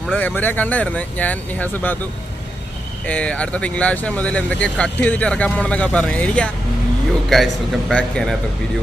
നമ്മൾ എമുര കണ്ടായിരുന്നു. ഞാൻ നിഹാസ് ബാദു അടുത്ത തിങ്കളാഴ്ച മുതൽ എന്തൊക്കെ കട്ട് ചെയ്തിട്ട് ഇറക്കാൻ പോകണമെന്നൊക്കെ പറഞ്ഞു. എനിക്ക് യു ഗൈസ് വെൽക്കം ബാക്ക് അതിനകത്ത് വീഡിയോ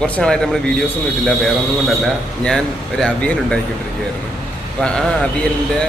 കുറച്ച് നാളായിട്ട് നമ്മൾ വീഡിയോസ് ഒന്നും ഇട്ടില്ല വേറെ ഒന്നും കൊണ്ടല്ല. ഞാൻ ഒരു അവിയൽ ഉണ്ടാക്കിക്കൊണ്ടിരിക്കുകയായിരുന്നു. അപ്പോൾ ആ അവിയലിന്റെ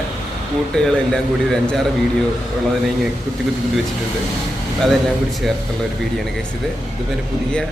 കൂട്ടുകളെല്ലാം കൂടി ഒരു അഞ്ചാറ് വീഡിയോ ഉള്ളതിനെ ഇങ്ങനെ കുത്തി കുത്തി കുത്തി വെച്ചിട്ടുണ്ട്. അപ്പോൾ അതെല്ലാം കൂടി ചേർത്തുള്ള ഒരു വീഡിയോ ആണ് ഗൈസ് ഇത്. ഇതിപ്പോൾ പുതിയ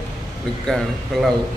ലുക്കാണ് കൊള്ളാവും.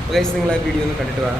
അപ്പോൾ ഗൈസ് നിങ്ങൾ ആ വീഡിയോ ഒന്ന് കണ്ടിട്ട് വാ.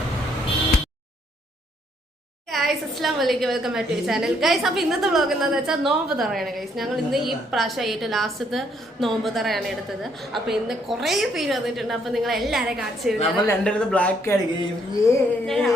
വലൈക്കും welcome back to channel. Guys അപ്പോൾ ഇന്നത്തെ വ്ളോഗ് എന്താണെന്ന് വെച്ചാൽ നോമ്പ് തറയാണ് ഗൈസ് ഞങ്ങൾ ഇന്ന് ഈ പ്രാവശ്യം ഏറ്റവും ലാസ്റ്റത്തെ നോമ്പ് തറയാണ് എടുത്തത്. അപ്പോൾ ഇന്ന് കുറേ പേര് വന്നിട്ടുണ്ട്. അപ്പോൾ നിങ്ങൾ എല്ലാവരെയും കാണിച്ചു ബ്ലാക്ക്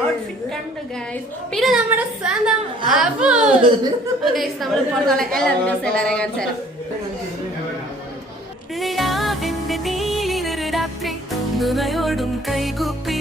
ഔട്ട്ഫിറ്റ് കണ്ടു ഗൈസ് പിന്നെ നമ്മുടെ സ്വന്തം അബു. ഗൈസ് നമ്മൾ പുറത്തുള്ള എല്ലാ വീഡിയോസ് എല്ലാവരെയും കാണിച്ചു തരാം. രാവിന്റെ രാത്രി നുണയോടും കൈകൂപ്പി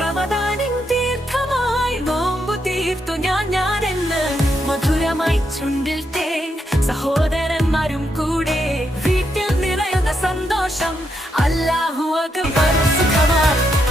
റമദാനിൻ ചുണ്ടിൽ തേൻ സഹോദരന്മാരും കൂടെ വീട്ടിൽ നിറയുന്ന സന്തോഷം. അല്ലാഹു അക്ബർ സുഖമായി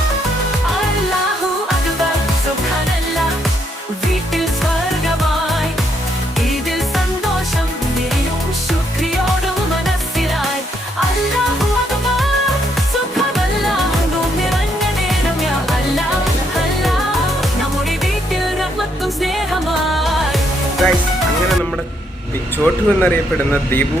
ദി- ചോട്ടു എന്നറിയപ്പെടുന്ന ദീപു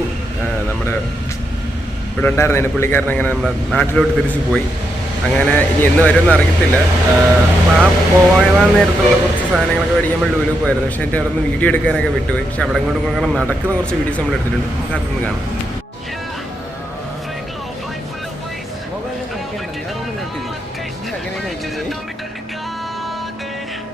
നമ്മുടെ ഇവിടെ ഉണ്ടായിരുന്നതിന് പുള്ളിക്കാരൻ അങ്ങനെ നമ്മുടെ നാട്ടിലോട്ട് തിരിച്ചു പോയി. അങ്ങനെ ഇനി എന്ന് വരുമെന്ന് അറിയത്തില്ല. അപ്പോൾ ആ പോകാൻ നേരത്തുള്ള കുറച്ച് സാധനങ്ങളൊക്കെ മേടിക്കാൻ വേണ്ടി ലുലു പോയായിരുന്നു പക്ഷേ എന്റെ അവിടെ നിന്ന് വീഡിയോ എടുക്കാനൊക്കെ വിട്ടുപോയി. പക്ഷേ അവിടെ കൊണ്ട് കൊടുക്കണം നടക്കുന്ന കുറച്ച് വീഡിയോസ് നമ്മൾ എടുത്തിട്ടുണ്ട് നമുക്ക് അതൊന്ന് കാണാം.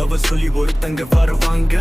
லவ சொல்லி ஒருத்தங்க வருவாங்க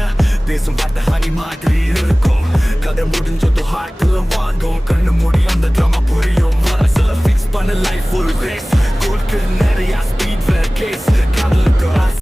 தேசம் பார்த்த ஹனி மாதிரி இருக்கும் கதை முடிஞ்சது ஹார்ட்ல வாங்கும் கண்ணு மூடி அந்த ட்ராமா புரியும் மனசுல ஃபிக்ஸ் பண்ண லைஃப் ஒரு ரேஸ் கோல்க்கு நிறைய ஸ்பீட் வேர் கேஸ் காதலுக்கு ஆசை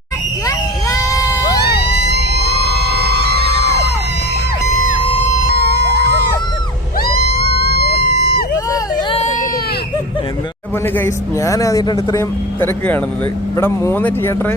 എന്താ പൊന്നെ ഗൈസ് ഞാൻ ആദ്യമായിട്ടാണ് ഇത്രയും തിരക്ക് കാണുന്നത് ഇവിടെ മൂന്ന് തിയേറ്റർ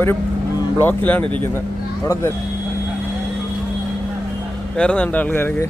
ഒരു ബ്ലോക്കിലാണ് ഇരിക്കുന്നത്. അവിടെ കയറുന്നുണ്ട് ആൾക്കാരൊക്കെ?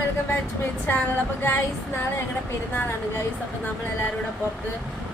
വെൽക്കം ടു മൈ ചാനൽ അപ്പോൾ ഗൈസ് നാളെ ഞങ്ങളുടെ പെരുന്നാളാണ്. ഗൈസ് അപ്പോൾ നമ്മൾ എല്ലാവരും കൂടെ പുറത്ത്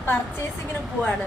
പർച്ചേസിങ്ങിന് പോവാണ്.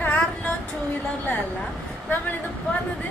കാറിലോ ടൂ വീലറിലോ അല്ല. നമ്മളിത് ഇത് പോകുന്നത്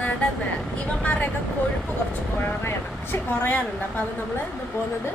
നടന്ന്. ഇവന്മാരുടെയൊക്കെ കൊഴുപ്പ് കുറച്ച് കുറയണം പക്ഷെ കുറയാനുണ്ട്. അപ്പോൾ അത് നമ്മൾ ഇത് പോകുന്നത്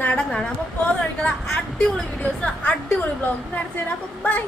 നടന്നാണ്. അപ്പൊ പോകുന്ന വഴിക്കുള്ള അടിപൊളി വീഡിയോസ് അടിപൊളി ബ്ലോഗ് കാണിച്ചു തരാം. അപ്പോൾ ബൈ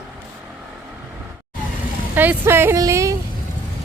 ഗൈസ് ഫൈനലി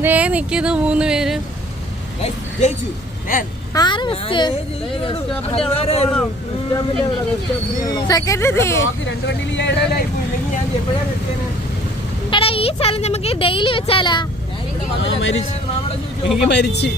നേ നിൽക്കുന്നു മൂന്ന് പേര്. ആറ് സെക്കൻഡ് എടാ ഈ ചലഞ്ച് നമുക്ക് ഡെയിലി വെച്ചാലാ. എനിക്ക് മരിച്ച്.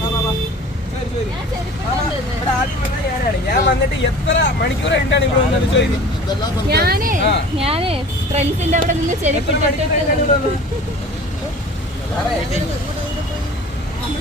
ഞാൻ വന്നിട്ട് എത്ര മണിക്കൂർ ഉണ്ടാണ് ഇവിടെ വന്നത് ചോദിച്ചു ഞാനേ ഫ്രണ്ട്സിന്റെ അവിടെ നിന്ന്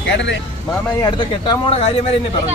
കേട്ടല്ലേ? മാമ ഈ അടുത്ത കെട്ടാൻ പോണ കാര്യം വരെ എന്നെ പറഞ്ഞു.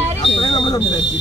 നമ്മൾ സംസാരിച്ചു.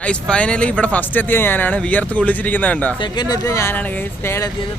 ഗൈസ് ഫൈനലി ഇവിടെ ഫസ്റ്റ് എത്തിയ ഞാനാണ്. വിയർത്ത് കുളിച്ചിരിക്കുന്നത് കണ്ടോ? സെക്കൻഡ് എത്തിയത് ഞാനാണ് ഗൈസ് തേർഡ് എത്തിയത്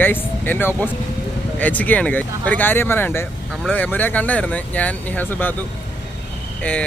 ഗൈസ് എന്റെ ഓപ്പോസിറ്റ് എച്ച് കെ ഒരു കാര്യം പറയണ്ടേ നമ്മൾ എമുരാൻ കണ്ടായിരുന്നു. ഞാൻ നിഹാസ് ബാദു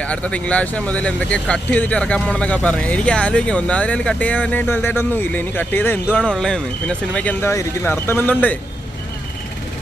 അടുത്ത തിങ്കളാഴ്ച മുതൽ എന്തൊക്കെ കട്ട് ചെയ്തിട്ട് ഇറക്കാൻ പോകണമെന്നൊക്കെ പറഞ്ഞു. എനിക്ക് ആലോചിക്കും. ഒന്നാതിലും കട്ട് ചെയ്യാൻ വേണ്ടി വലുതായിട്ടൊന്നും ഇല്ല. ഇനി കട്ട് ചെയ്താൽ എന്തുവാണ് ഉള്ളതെന്ന്. പിന്നെ സിനിമയ്ക്ക് എന്താ ഇരിക്കുന്ന? അർത്ഥം എന്തുണ്ട്?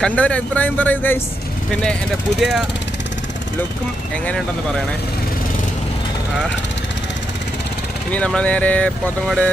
കണ്ടവർ അഭിപ്രായം പറയൂ ഗൈസ് പിന്നെ എന്റെ പുതിയ ലുക്കും എങ്ങനെയുണ്ടെന്ന് പറയണേ. ഇനി നമ്മൾ നേരെ പോത്തങ്ങോട്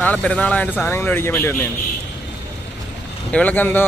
നാളെ പെരുന്നാളായിട്ട് സാധനങ്ങൾ മേടിക്കാൻ വേണ്ടി വന്നതാണ് ഇവൾക്ക് എന്തോ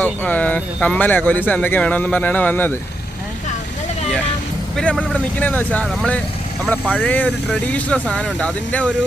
കമ്മല കൊലിസ എന്തൊക്കെ വേണമെന്ന് പറഞ്ഞാണ് വന്നത്. പിന്നെ നമ്മളിവിടെ നിൽക്കുന്നതെന്ന് വെച്ചാൽ നമ്മൾ നമ്മളെ പഴയ ഒരു ട്രഡീഷണൽ സാധനമുണ്ട്. അതിന്റെ ഒരു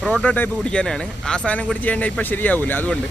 പ്രോട്ടോടൈപ്പ് കുടിക്കാനാണ്. ആ സാധനം കുടിച്ച് കഴിഞ്ഞാൽ ഇപ്പം ശരിയാവൂല അതുകൊണ്ട്.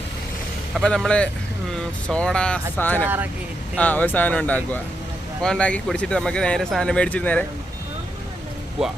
അപ്പം നമ്മൾ സോഡ സാധനം. ആ ഒരു സാധനം ഉണ്ടാക്കുക. അപ്പോൾ ഉണ്ടാക്കി കുടിച്ചിട്ട് നമുക്ക് നേരെ സാധനം മേടിച്ചിട്ട് നേരെ പോവാ.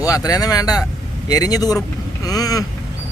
ഓ അത്രയൊന്നും വേണ്ട. എരിഞ്ഞു തൂറും.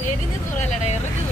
എരിഞ്ഞു തൂറല്ലടാ ഇറങ്ങി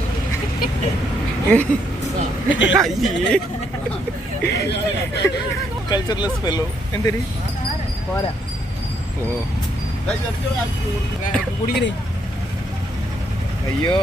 കൾച്ചർലെസ് ഫെല്ലോ എന്തൊരു പോരാ. ഓ. കുടിക്കണേ. അയ്യോ.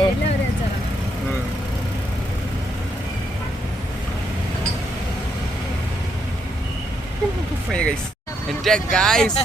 എന്റെ ഗായ്സ്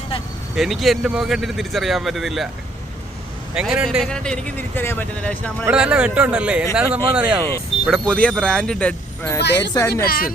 എനിക്ക് എന്റെ മുഖം കണ്ടിട്ട് തിരിച്ചറിയാൻ പറ്റുന്നില്ല. എങ്ങനെയുണ്ട്? എനിക്ക് തിരിച്ചറിയാൻ പറ്റുന്നില്ല. പക്ഷെ നമ്മൾ ഇവിടെ നല്ല വെട്ടമുണ്ടല്ലേ? എന്താണ് സംഭവം അറിയാമോ ഇവിടെ പുതിയ brand dates and nuts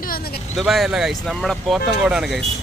Dubai അല്ല ഗൈസ് നമ്മുടെ പോത്തങ്കോടാണ് ഗൈസ്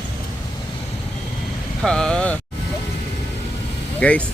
ഗൈസ്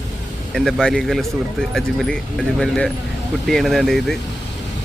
എന്റെ ബാല്യകാല സുഹൃത്ത് അജ്മൽ അജ്മലിന്റെ കുട്ടിയാണ് വേണ്ട ഇത്.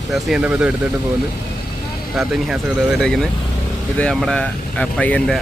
ദാസി എന്റെ പദം എടുത്തിട്ട് പോകുന്നു. കാത്തനി ഹാസ കഥ ഇത് നമ്മുടെ പയ്യന്റെ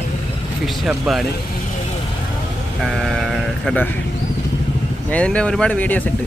ഫിഷ് ഹബ്ബാണ് കേട്ടോ ഞാൻ ഇതിന്റെ ഒരുപാട് വീഡിയോസ് ഇട്ട്.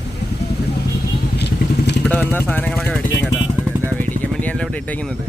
ഇവിടെ വന്ന സാധനങ്ങളൊക്കെ മേടിക്കാൻ കേട്ടോ. അല്ല മേടിക്കാൻ വേണ്ടിയാണല്ലോ ഇവിടെ ഇട്ടേക്കുന്നത്.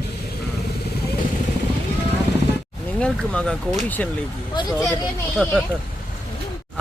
നിങ്ങൾക്ക് മകൻ കോടീശ്വരനിലേക്ക് ഒരു ചെറിയ നെയ്യ്.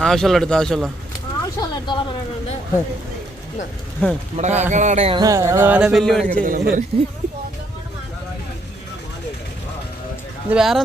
ആവശ്യമുള്ള എടുത്ത് ആവശ്യമുള്ള. അതുപോലെ ബില്ല് മേടിച്ച്. ഇത് വേറെ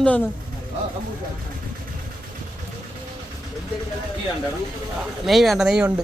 അത് വേണ്ട ആ ഉണ്ട്.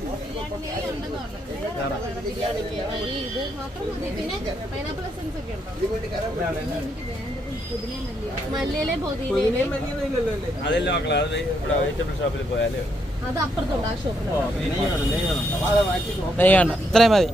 നെയ്യ് വേണ്ട ഇത്രയും മതി.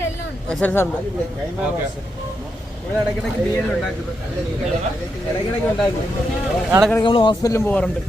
എല്ലാം ഉണ്ട്. എസൻസ് ഉണ്ട്. ഇടക്കിടയ്ക്ക് നമ്മൾ ഹോസ്പിറ്റലിലും പോകാറുണ്ട്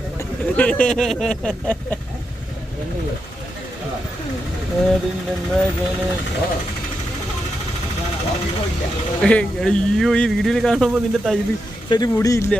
അയ്യോ ഈ വീഡിയോയിൽ കാണുമ്പോ നിന്റെ തൈബ് ശരി മുടിയില്ല.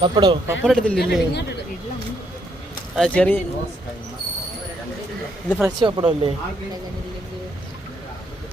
പപ്പടോ? പപ്പടം എടുത്തില്ലേ ആ ചെറിയ ഇത് ഫ്രഷ് പപ്പടം അല്ലേ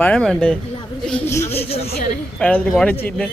പഴം വേണ്ടേ? പഴത്തിന് കുഴച്ചില്ല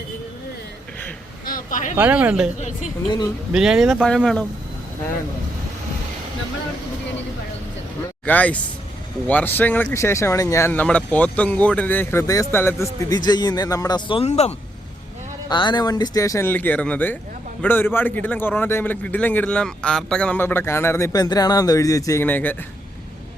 പഴം വേണ്ടേ? ബിരിയാണിന്ന് പഴം വേണം? ഗായ്സ് വർഷങ്ങൾക്ക് ശേഷമാണ് ഞാൻ നമ്മുടെ പോത്തങ്കോടിന്റെ ഹൃദയസ്ഥലത്ത് സ്ഥിതി ചെയ്യുന്ന നമ്മുടെ സ്വന്തം ആനവണ്ടി സ്റ്റേഷനിൽ കയറുന്നത്. ഇവിടെ ഒരുപാട് കിടിലം കൊറോണ ടൈമിൽ കിടിലം കിടിലം ആർട്ടൊക്കെ നമ്മൾ ഇവിടെ കാണാറുണ്ട്. ഇപ്പം എന്തിനാണെന്ന് എഴുതി വെച്ചേക്കണേക്കെ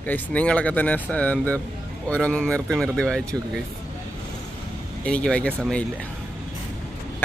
ഗൈസ് നിങ്ങളൊക്കെ തന്നെ എന്ത് ഓരോന്ന് നിർത്തി നിർത്തി വായിച്ചു നോക്കുക ഗൈസ് എനിക്ക് വായിക്കാൻ സമയമില്ല.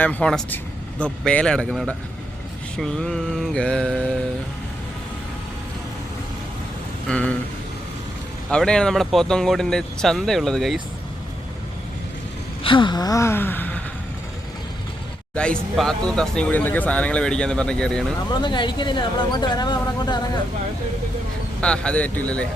ഐ എം ഹോണസ്റ്റ് ഇതോ പേല കിടക്കുന്ന ഇവിടെ. അവിടെയാണ് നമ്മുടെ പോത്തങ്കോടിന്റെ ചന്തയുള്ളത് ഗൈസ് ഗൈസ് പാത്തു തസ്നയും കൂടി എന്തൊക്കെ സാധനങ്ങൾ മേടിക്കാന്ന് പറഞ്ഞ് കയറിയാണ് ആ അത് പറ്റൂലല്ലേ?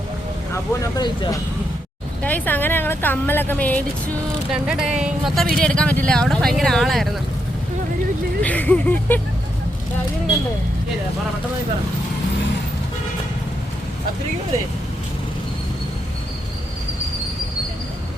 ഗൈസ് അങ്ങനെ ഞങ്ങൾ കമ്മലൊക്കെ മേടിച്ചു. കണ്ടടേ. മൊത്തം വീഡിയോ എടുക്കാൻ പറ്റില്ല. അവിടെ ഭയങ്കര ആളായിരുന്നു.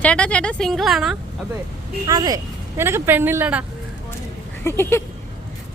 ചേട്ടാ ചേട്ടാ സിംഗിൾ ആണോ? അതെ. നിനക്ക് പെണ്ണില്ലടാ.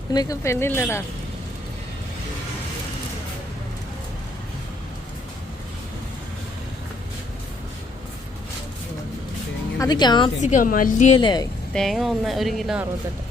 നിനക്ക് പെണ്ണില്ലടാ. അത് ക്യാപ്സിക്ക മല്ലിയിലായി തേങ്ങ ഒന്ന് ഒരു കിലോ അറുപത്തെട്ട്.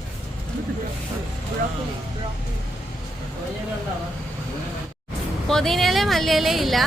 പൊതിനയിലെ മല്ലിയിലേ ഇല്ല.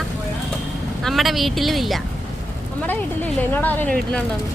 നമ്മുടെ വീട്ടിലും ഇല്ല. നമ്മുടെ വീട്ടിലും ഇല്ല. എന്നോട് ആരും വീട്ടിലുണ്ടെന്ന്.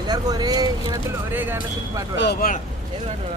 എല്ലാവർക്കും ഒരേ ഇനത്തിൽ ഒരേ ഗാനത്തിൽ പാട്ട് ഏത് പാട്ട്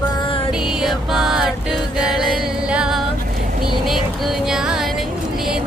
പാടിയ പാട്ടുകളെല്ലാം നിനക്കു ഞാൻ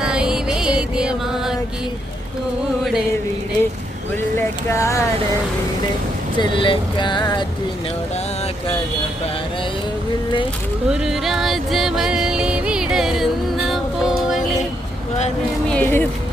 നൈവേദ്യമാക്കി കൂടെ വിടെ മുല്ലക്കാട് വിടെ. ചെല്ലക്കാറ്റിനോടാ കഴ പറയൂല്ലേ ഒരു രാജമല്ലി വിടരുന്ന പോലെ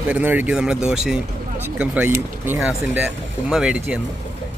വരുന്ന വഴിക്ക് നമ്മൾ ദോശയും ചിക്കൻ ഫ്രൈയും നിഹാസിന്റെ ഉമ്മ മേടിച്ച് തന്നു.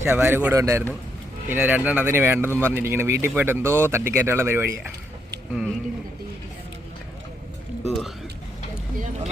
ശവാര കൂടെ ഉണ്ടായിരുന്നു. പിന്നെ രണ്ടെണ്ണത്തിന് വേണ്ടെന്നും പറഞ്ഞിരിക്കുന്നു. വീട്ടിൽ പോയിട്ട് എന്തോ തട്ടിക്കയറ്റുള്ള പരിപാടിയാണ്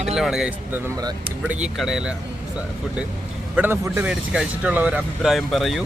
ഇതിലാണ് ഗൈസ് നമ്മുടെ ഇവിടെ ഈ കടയിലെ ഫുഡ് ഇവിടെ നിന്ന് ഫുഡ് മേടിച്ച് കഴിച്ചിട്ടുള്ളവർ ഒരു അഭിപ്രായം പറയൂ.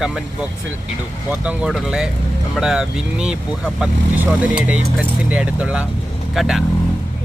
കമന്റ് ബോക്സിൽ ഇടൂ. പോത്തങ്കോടുള്ള നമ്മുടെ വിന്നി പുഹ പരിശോധനയുടെയും ഫ്രണ്ട്സിന്റെ അടുത്തുള്ള കട.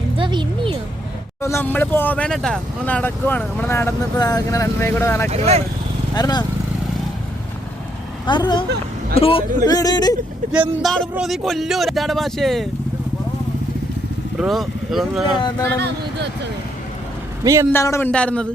എന്താ വിന്നിയോ? നമ്മൾ പോവേണ്ടട്ടാ നമ്മൾ നടക്കുവാണ്. നമ്മൾ നടന്ന് ഇങ്ങനെ റൺവേ കൂടെ അറിഞ്ഞോ അറിഞ്ഞോ? എടി. എന്താണ് ബ്രോ നീ കൊല്ലോ. എന്താണ് ഭാഷേ നീ എന്താണ് അവിടെ മിണ്ടായിരുന്നത്?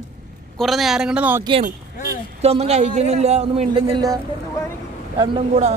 കുറെ നേരം കൊണ്ട് നോക്കിയാണ്. ഒന്നും കഴിക്കുന്നില്ല ഒന്നും മിണ്ടുന്നില്ല. രണ്ടും കൂടാ.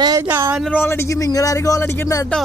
ഏ ഞാൻ റോൾ അടിക്കും. നിങ്ങളാരും ഗോൾ അടിക്കണ്ട കേട്ടോ.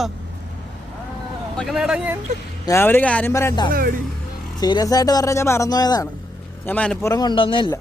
ഞാൻ ഒരു കാര്യം പറയട്ടാ. സീരിയസ് ആയിട്ട് പറഞ്ഞാൽ ഞാൻ മറന്നുപോയതാണ്. ഞാൻ മനഃപൂർവം കൊണ്ടുവന്നില്ല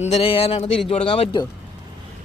എന്തിനാണ് തിരിച്ചു കൊടുക്കാൻ പറ്റുമോ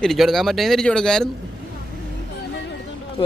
തിരിച്ചു കൊടുക്കാൻ പറ്റുമെങ്കിൽ തിരിച്ചു കൊടുക്കാമായിരുന്നു.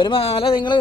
ഒരു മാല നിങ്ങൾ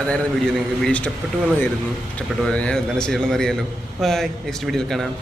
അതായിരുന്നു വീഡിയോ നിങ്ങൾക്ക് വീഡിയോ ഇഷ്ടപ്പെട്ടു എന്ന് കരുതുന്നു. ഇഷ്ടപ്പെട്ടു പോലെ ഞാൻ എന്താണ് ചെയ്യണമെന്ന് അറിയാലോ. ബൈ നെക്സ്റ്റ് വീഡിയോയിൽ കാണാം.